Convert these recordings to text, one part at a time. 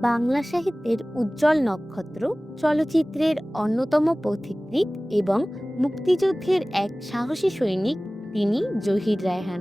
বাংলা সাহিত্যের উজ্জ্বল নক্ষত্র, চলচ্চিত্রের অন্যতম পথিকৃৎ এবং মুক্তিযুদ্ধের এক সাহসী সৈনিক তিনি জহির রায়হান।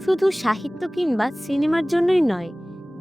শুধু সাহিত্য কিংবা সিনেমার জন্যই নয়,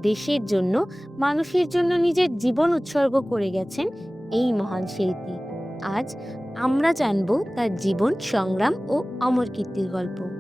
দেশের জন্য, মানুষের জন্য নিজের জীবন উৎসর্গ করে গেছেন এই মহান শিল্পী। আজ আমরা জানব তার জীবন সংগ্রাম ও অমর কীর্তির গল্প।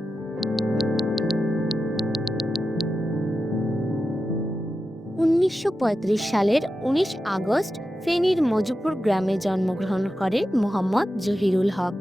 উনিশশো পঁয়ত্রিশ সালের ১৯ আগস্ট ফেনীর মজুপুর গ্রামে জন্মগ্রহণ করেন মোহাম্মদ জহিরুল হক,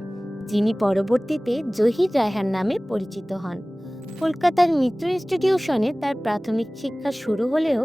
যিনি পরবর্তীতে জহির রায়হান নামে পরিচিত হন। কলকাতার মিত্র ইনস্টিটিউশনে তার প্রাথমিক শিক্ষা শুরু হলেও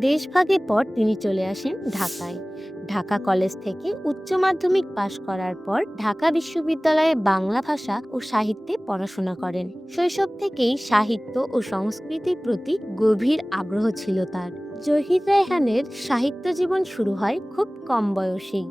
দেশভাগের পর তিনি চলে আসেন ঢাকায়। ঢাকা কলেজ থেকে উচ্চ মাধ্যমিক পাশ করার পর ঢাকা বিশ্ববিদ্যালয়ে বাংলা ভাষা ও সাহিত্যে পড়াশোনা করেন। শৈশব থেকেই সাহিত্য ও সংস্কৃতির প্রতি গভীর আগ্রহ ছিল তার। জহির রায়হানের সাহিত্য জীবন শুরু হয় খুব কম বয়সেই।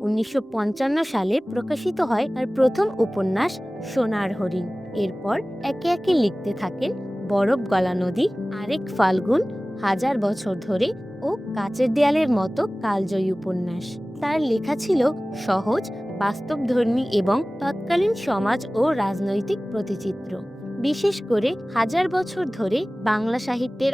উনিশশো পঞ্চান্ন সালে প্রকাশিত হয় তার প্রথম উপন্যাস সোনার হরিণ এরপর একে একে লিখতে থাকেন বরফ গলা নদী, আরেক ফাল্গুন, হাজার বছর ধরে ও কাচের দেয়ালের মতো কালজয়ী উপন্যাস। তার লেখা ছিল সহজ, বাস্তবধর্মী এবং তৎকালীন সমাজ ও রাজনৈতিক প্রতিচিত্র। বিশেষ করে হাজার বছর ধরে বাংলা সাহিত্যের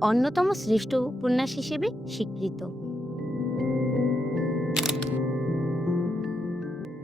অন্যতম শ্রেষ্ঠ উপন্যাস হিসেবে স্বীকৃত।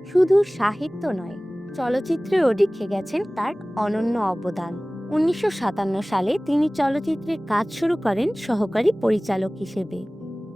শুধু সাহিত্য নয়, চলচ্চিত্রেও রেখে গেছেন তার অনন্য অবদান। উনিশশো সাতান্ন সালে তিনি চলচ্চিত্রে কাজ শুরু করেন সহকারী পরিচালক হিসেবে।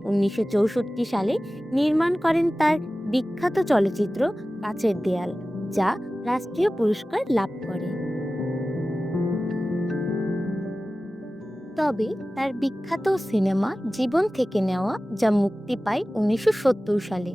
উনিশশো চৌষট্টি সালে নির্মাণ করেন তার বিখ্যাত চলচ্চিত্র কাচের দেয়াল, যা রাষ্ট্রীয় পুরস্কার লাভ করে। তবে তার বিখ্যাত সিনেমা জীবন থেকে নেওয়া যা মুক্তি পায় উনিশশো সত্তর সালে।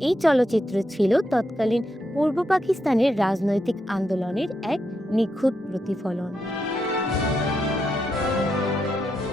এই চলচ্চিত্র ছিল তৎকালীন পূর্ব পাকিস্তানের রাজনৈতিক আন্দোলনের এক নিখুঁত প্রতিফলন।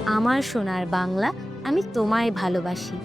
আমার সোনার বাংলা, আমি তোমায় ভালোবাসি।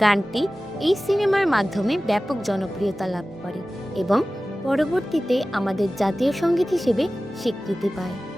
গানটি এই সিনেমার মাধ্যমে ব্যাপক জনপ্রিয়তা লাভ করে এবং পরবর্তীতে আমাদের জাতীয় সংগীত হিসেবে স্বীকৃতি পায়।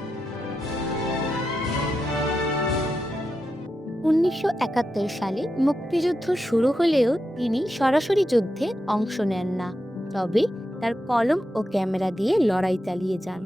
উনিশশো একাত্তর সালে মুক্তিযুদ্ধ শুরু হলেও তিনি সরাসরি যুদ্ধে অংশ নেন না। তবে তার কলম ও ক্যামেরা দিয়ে লড়াই চালিয়ে যান।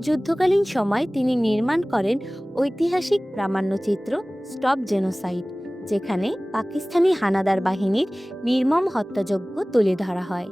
যুদ্ধকালীন সময় তিনি নির্মাণ করেন ঐতিহাসিক প্রামাণ্যচিত্র স্টপ জেনোসাইড, যেখানে পাকিস্তানি হানাদার বাহিনীর নির্মম হত্যাযজ্ঞ তুলে ধরা হয়।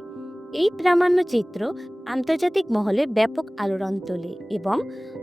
এই প্রামাণ্যচিত্র আন্তর্জাতিক মহলে ব্যাপক আলোড়ন তোলে এবং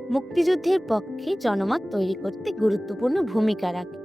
মুক্তিযুদ্ধের পক্ষে জনমত তৈরি করতে গুরুত্বপূর্ণ ভূমিকা রাখে।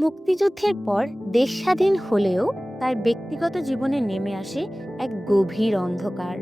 মুক্তিযুদ্ধের পর দেশ স্বাধীন হলেও তার ব্যক্তিগত জীবনে নেমে আসে এক গভীর অন্ধকার।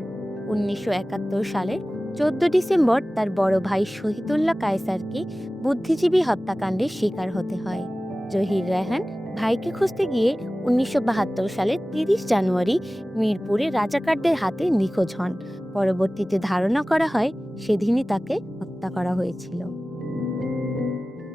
উনিশশো একাত্তর সালের চোদ্দ ডিসেম্বর তার বড় ভাই শহীদুল্লাহ কায়সারকে বুদ্ধিজীবী হত্যাকাণ্ডের শিকার হতে হয়। জহির রায়হান ভাইকে খুঁজতে গিয়ে উনিশশো বাহাত্তর সালের তিরিশ জানুয়ারি মিরপুরে রাজাকারদের হাতে নিখোঁজ হন। পরবর্তীতে ধারণা করা হয় সেদিনই তাকে হত্যা করা হয়েছিল।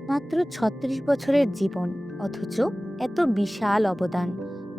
মাত্র ছত্রিশ বছরের জীবন। অথচ এত বিশাল অবদান।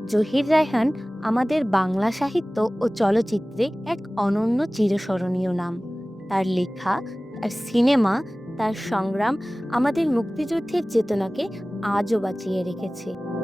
জহির রায়হান আমাদের বাংলা সাহিত্য ও চলচ্চিত্রে এক অনন্য চিরস্মরণীয় নাম। তার লেখা, তার সিনেমা, তার সংগ্রাম আমাদের মুক্তিযুদ্ধের চেতনাকে আজও বাঁচিয়ে রেখেছে।